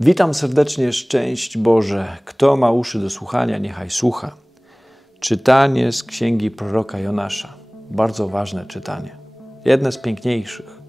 Witam serdecznie, szczęść Boże. Kto ma uszy do słuchania, niechaj słucha. Czytanie z księgi proroka Jonasza. Bardzo ważne czytanie. Jedne z piękniejszych.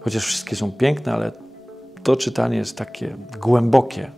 Chociaż wszystkie są piękne, ale to czytanie jest takie głębokie.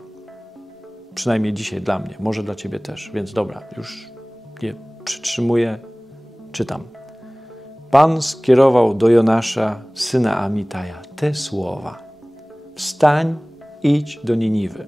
Przynajmniej dzisiaj dla mnie, może dla Ciebie też. Więc dobra, już je przytrzymuję, czytam. Pan skierował do Jonasza, syna Amitaja, te słowa. Wstań, idź do Niniwy,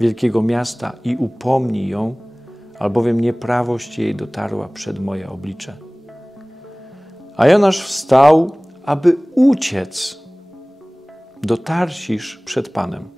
wielkiego miasta i upomnij ją, albowiem nieprawość jej dotarła przed moje oblicze. A Jonasz wstał, aby uciec do Tarsisz przed Panem.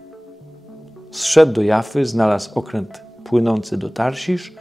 Zszedł do Jafy, znalazł okręt płynący do Tarsisz,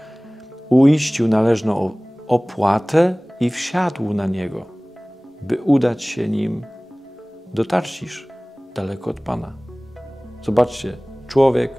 uiścił należną opłatę i wsiadł na niego, by udać się nim do Tarsisz, daleko od Pana. Zobaczcie, człowiek,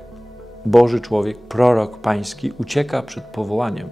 Boży człowiek, prorok pański ucieka przed powołaniem.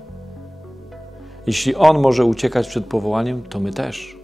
Jeśli on może uciekać przed powołaniem, to my też.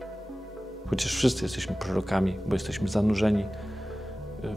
Chociaż wszyscy jesteśmy prorokami, bo jesteśmy zanurzeni y,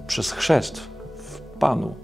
przez chrzest w Panu.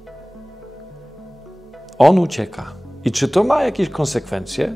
On ucieka. I czy to ma jakieś konsekwencje?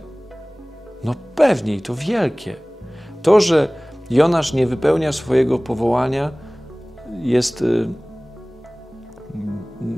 No pewnie i to wielkie. To, że Jonasz nie wypełnia swojego powołania, jest y,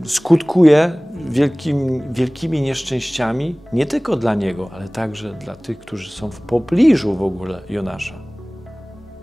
skutkuje wielkim, wielkimi nieszczęściami nie tylko dla niego, ale także dla tych, którzy są w pobliżu w ogóle Jonasza.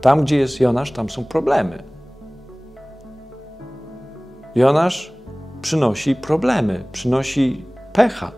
Tam, gdzie jest Jonasz, tam są problemy. Jonasz przynosi problemy, przynosi pecha,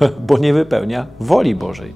bo nie wypełnia woli Bożej.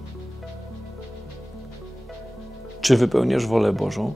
Czy wypełniasz wolę Bożą?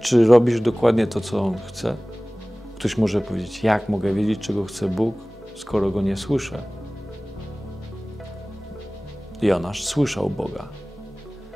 Czy robisz dokładnie to, co On chce? Ktoś może powiedzieć, jak mogę wiedzieć, czego chce Bóg, skoro Go nie słyszę? Jonasz słyszał Boga.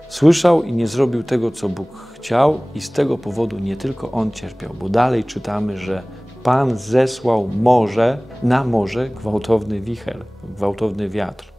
Słyszał i nie zrobił tego, co Bóg chciał, i z tego powodu nie tylko on cierpiał, bo dalej czytamy, że Pan zesłał morze, na morze gwałtowny wicher, gwałtowny wiatr.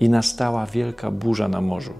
I nastała wielka burza na morzu.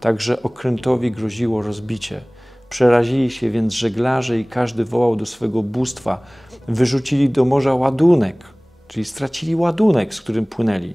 Także okrętowi groziło rozbicie. Przerazili się więc żeglarze i każdy wołał do swego bóstwa. Wyrzucili do morza ładunek, czyli stracili ładunek, z którym płynęli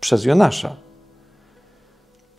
przez Jonasza,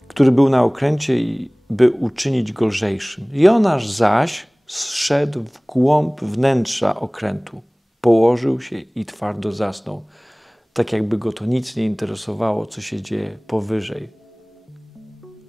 który był na okręcie by uczynić go lżejszym. Jonasz zaś zszedł w głąb wnętrza okrętu, położył się i twardo zasnął, tak jakby go to nic nie interesowało, co się dzieje powyżej.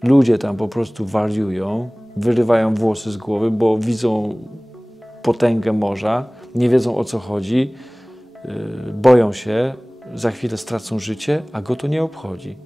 Ludzie tam po prostu wariują, wyrywają włosy z głowy, bo widzą potęgę morza, nie wiedzą o co chodzi, yy, boją się, za chwilę stracą życie, a go to nie obchodzi.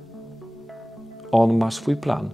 On ma swój plan.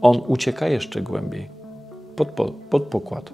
On ucieka jeszcze głębiej, pod, pod pokład.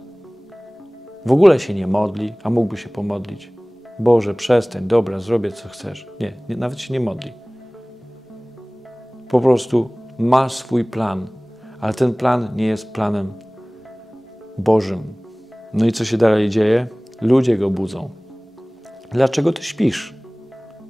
W ogóle się nie modli, a mógłby się pomodlić. Boże, przestań, dobra, zrobię co chcesz. Nie, nie nawet się nie modli. Po prostu ma swój plan, ale ten plan nie jest planem Bożym. No i co się dalej dzieje? Ludzie go budzą. Dlaczego ty śpisz?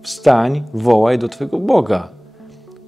Wstań, wołaj do twojego Boga.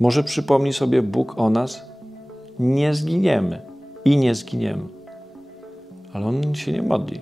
Może przypomni sobie Bóg o nas? Nie zginiemy i nie zginiemy. Ale on się nie modli.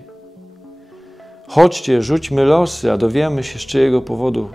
Chodźcie, rzućmy losy, a dowiemy się, z czyjego powodu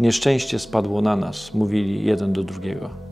nieszczęście spadło na nas, mówili jeden do drugiego.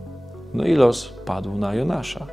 No i los padł na Jonasza.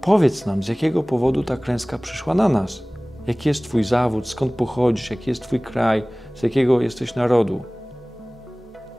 Powiedz nam, z jakiego powodu ta klęska przyszła na nas? Jaki jest Twój zawód, skąd pochodzisz, jaki jest Twój kraj, z jakiego jesteś narodu?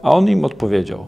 A on im odpowiedział: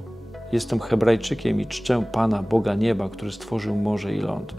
Jestem Hebrajczykiem i czczę Pana, Boga nieba, który stworzył morze i ląd.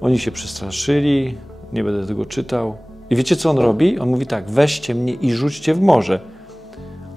Oni się przestraszyli, nie będę tego czytał. I wiecie, co on robi? On mówi tak: weźcie mnie i rzućcie w morze,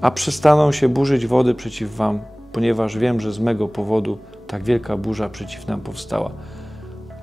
a przestaną się burzyć wody przeciw wam, ponieważ wiem, że z mego powodu tak wielka burza przeciw nam powstała.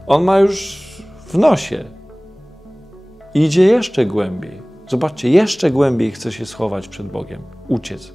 On ma już w nosie. Idzie jeszcze głębiej. Zobaczcie, jeszcze głębiej chce się schować przed Bogiem, uciec.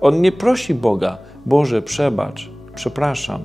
On nie prosi Boga, Boże, przebacz, przepraszam.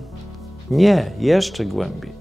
Nie, jeszcze głębiej.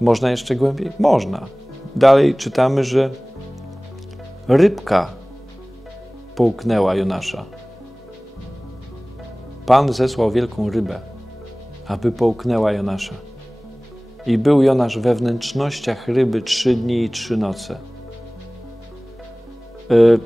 Można jeszcze głębiej? Można. Dalej czytamy, że rybka połknęła Jonasza. Pan zesłał wielką rybę, aby połknęła Jonasza. I był Jonasz we wnętrznościach ryby trzy dni i trzy noce. Yy,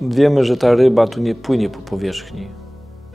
wiemy, że ta ryba tu nie płynie po powierzchni,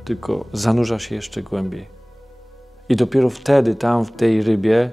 tylko zanurza się jeszcze głębiej. I dopiero wtedy, tam w tej rybie,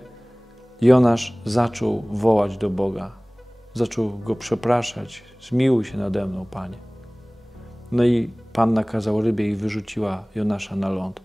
Jonasz zaczął wołać do Boga. Zaczął go przepraszać. Zmiłuj się nade mną, Panie. No i Pan nakazał rybie i wyrzuciła Jonasza na ląd.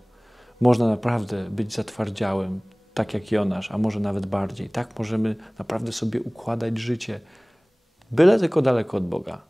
Można naprawdę być zatwardziałym, tak jak Jonasz, a może nawet bardziej. Tak możemy naprawdę sobie układać życie, byle tylko daleko od Boga.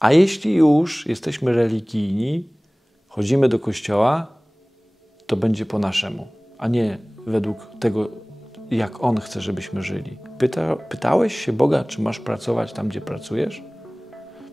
A jeśli już jesteśmy religijni, chodzimy do kościoła, to będzie po naszemu, a nie według tego, jak On chce, żebyśmy żyli. Pyta, pytałeś się Boga, czy masz pracować tam, gdzie pracujesz?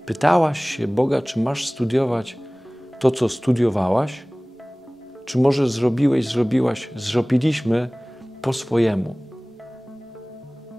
Pytałaś się Boga, czy masz studiować to, co studiowałaś? Czy może zrobiłeś, zrobiłaś, zrobiliśmy po swojemu?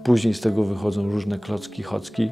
Później z tego wychodzą różne klocki, chocki.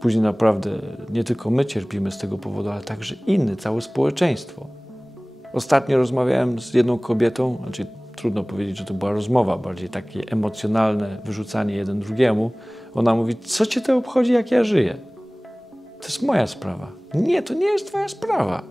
Później naprawdę nie tylko my cierpimy z tego powodu, ale także inny, całe społeczeństwo. Ostatnio rozmawiałem z jedną kobietą, znaczy trudno powiedzieć, że to była rozmowa, bardziej takie emocjonalne wyrzucanie jeden drugiemu. Ona mówi: Co cię to obchodzi, jak ja żyję? To jest moja sprawa. Nie, to nie jest Twoja sprawa,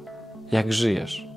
jak żyjesz.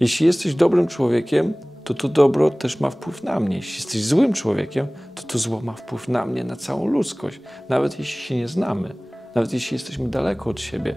Jeśli jesteś dobrym człowiekiem, to to dobro też ma wpływ na mnie. Jeśli jesteś złym człowiekiem, to to zło ma wpływ na mnie, na całą ludzkość. Nawet jeśli się nie znamy, nawet jeśli jesteśmy daleko od siebie,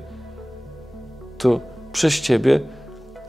to przez Ciebie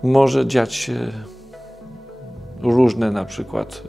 może dziać się różne na przykład,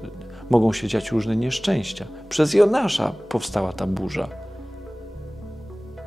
mogą się dziać różne nieszczęścia. Przez Jonasza powstała ta burza.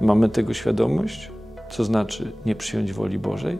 Mamy tego świadomość? Co znaczy nie przyjąć woli Bożej?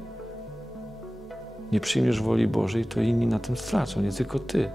Nie przyjmiesz woli Bożej, to inni na tym stracą, nie tylko ty.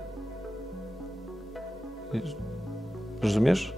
Rozumiesz?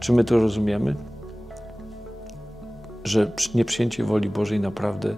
Czy my to rozumiemy? Że nieprzyjęcie woli Bożej naprawdę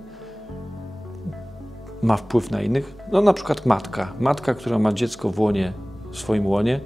ma wpływ na innych? No na przykład matka. Matka, która ma dziecko w łonie, w swoim łonie,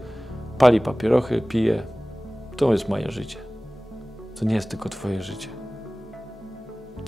pali papierochy, pije. To jest moje życie. To nie jest tylko twoje życie.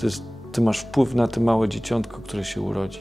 Jest, ty masz wpływ na to małe dzieciątko, które się urodzi.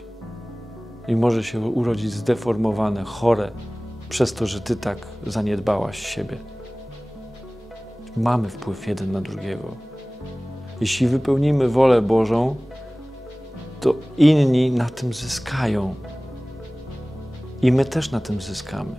I może się urodzić zdeformowane, chore, przez to, że ty tak zaniedbałaś siebie. Mamy wpływ jeden na drugiego. Jeśli wypełnimy wolę Bożą, to inni na tym zyskają. I my też na tym zyskamy.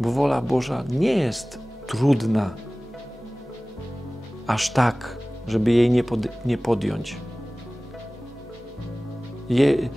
Bo wola Boża nie jest trudna aż tak, żeby jej nie, pod, nie podjąć. Je,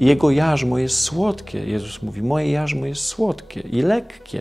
jego jarzmo jest słodkie. Jezus mówi: Moje jarzmo jest słodkie i lekkie.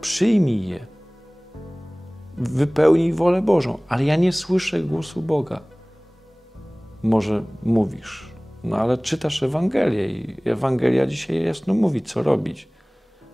Przyjmij je. Wypełnij wolę Bożą, ale ja nie słyszę głosu Boga. Może mówisz, no ale czytasz Ewangelię i Ewangelia dzisiaj jasno mówi, co robić,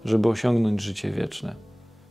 żeby osiągnąć życie wieczne.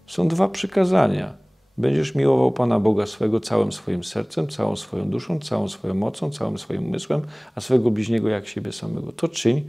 Są dwa przykazania. Będziesz miłował Pana Boga swego całym swoim sercem, całą swoją duszą, całą swoją mocą, całym swoim umysłem, a swego bliźniego jak siebie samego. To czyń,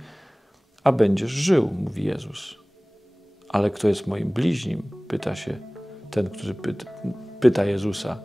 a będziesz żył, mówi Jezus. Ale kto jest moim bliźnim? Pyta się ten, który pyta, Jezusa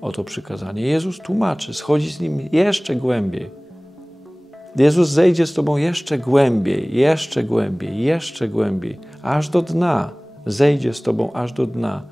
o to przykazanie. Jezus tłumaczy, schodzi z nim jeszcze głębiej. Jezus zejdzie z Tobą jeszcze głębiej, jeszcze głębiej, jeszcze głębiej, aż do dna. Zejdzie z Tobą aż do dna,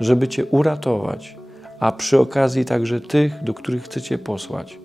żeby Cię uratować, a przy okazji także tych, do których chce Cię posłać.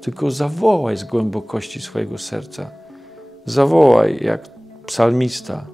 Tylko zawołaj z głębokości swojego serca. Zawołaj jak psalmista,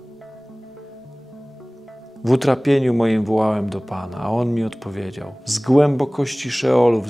w utrapieniu moim wołałem do Pana, a On mi odpowiedział. Z głębokości Szeolu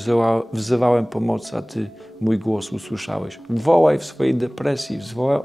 wzywałem pomocy, a Ty mój głos usłyszałeś. Wołaj w swojej depresji,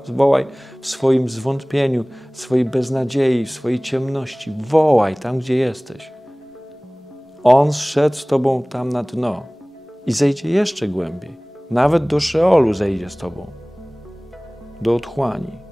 wołaj w swoim zwątpieniu, w swojej beznadziei, w swojej ciemności. Wołaj tam, gdzie jesteś. On szedł z Tobą tam na dno i zejdzie jeszcze głębiej. Nawet do Szeolu zejdzie z Tobą, do otchłani.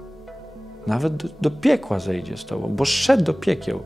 Nawet do, do piekła zejdzie z Tobą, bo szedł do piekieł.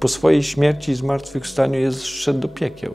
Po swojej śmierci i zmartwychwstaniu jest szedł do piekieł,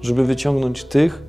żeby wyciągnąć tych,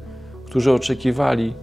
którzy oczekiwali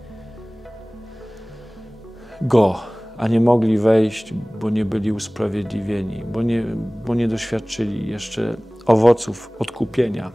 Go, a nie mogli wejść, bo nie byli usprawiedliwieni, bo nie, bo nie doświadczyli jeszcze owoców odkupienia.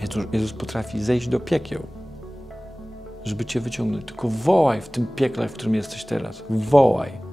Jezus, Jezus potrafi zejść do piekieł, żeby Cię wyciągnąć. Tylko wołaj w tym piekle, w którym jesteś teraz. Wołaj.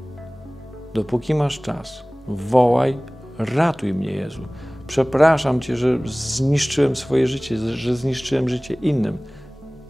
Dopóki masz czas, wołaj, ratuj mnie, Jezu. Przepraszam Cię, że zniszczyłem swoje życie, że zniszczyłem życie innym.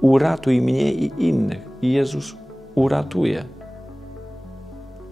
Uratuj mnie i innych. I Jezus uratuje,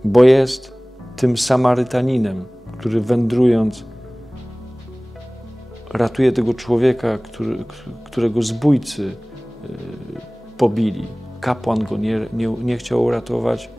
bo jest tym Samarytaninem, który wędrując ratuje tego człowieka, który, którego zbójcy y, pobili. Kapłan go nie, nie, nie chciał uratować,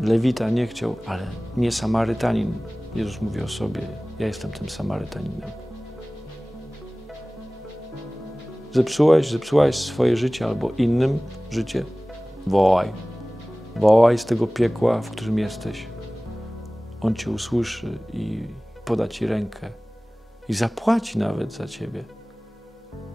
Lewita nie chciał, ale nie Samarytanin. Jezus mówi o sobie: Ja jestem tym Samarytaninem. Zepsułeś, zepsułaś swoje życie albo innym życie? Wołaj. Wołaj z tego piekła, w którym jesteś. On cię usłyszy i poda ci rękę i zapłaci nawet za ciebie.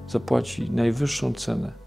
Zapłaci najwyższą cenę.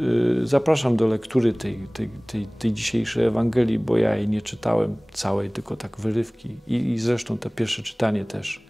Y, zapraszam do lektury tej, tej, tej, tej, dzisiejszej Ewangelii, bo ja jej nie czytałem całej, tylko tak wyrywki. I, I zresztą to pierwsze czytanie też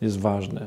jest ważne.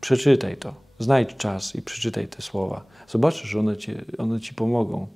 Przeczytaj to, znajdź czas i przeczytaj te słowa. Zobaczysz, że one, cię, one ci pomogą.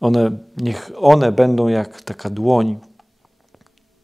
One, niech one będą jak taka dłoń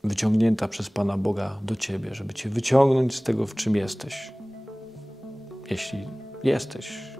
wyciągnięta przez Pana Boga do ciebie, żeby cię wyciągnąć z tego, w czym jesteś. Jeśli jesteś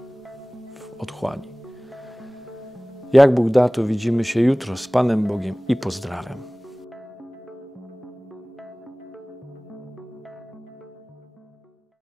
otchłani. Jak Bóg da, to widzimy się jutro z Panem Bogiem i pozdrawiam.